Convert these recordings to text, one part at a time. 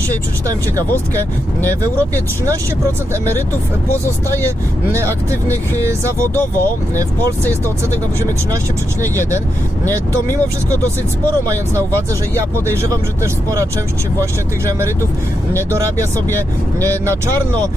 dzisiaj przeczytałem ciekawostkę. W Europie 13% emerytów pozostaje aktywnych zawodowo. W Polsce jest to odsetek na poziomie 13,1. To mimo wszystko dosyć sporo, mając na uwadze, że ja podejrzewam, że też spora część właśnie tychże emerytów dorabia sobie na czarno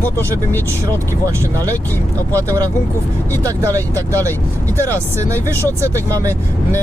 po to, żeby mieć środki właśnie na leki, opłatę rachunków i tak dalej, i tak dalej. I teraz najwyższy odsetek mamy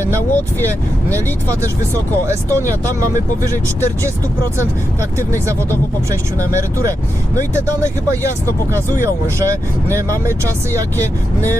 na Łotwie, Litwa też wysoko, Estonia, tam mamy powyżej 40% aktywnych zawodowo po przejściu na emeryturę. No i te dane chyba jasno pokazują, że mamy czasy, jakie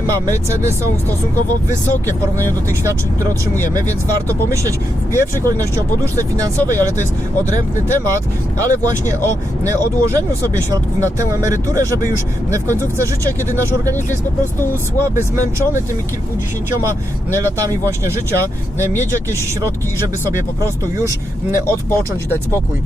mamy, ceny są stosunkowo wysokie w porównaniu do tych świadczeń, które otrzymujemy, więc warto pomyśleć w pierwszej kolejności o poduszce finansowej, ale to jest odrębny temat, ale właśnie o odłożeniu sobie środków na tę emeryturę, żeby już w końcówce życia, kiedy nasz organizm jest po prostu słaby, zmęczony tymi kilkudziesięcioma latami właśnie życia, mieć jakieś środki i żeby sobie po prostu już odpocząć i dać spokój.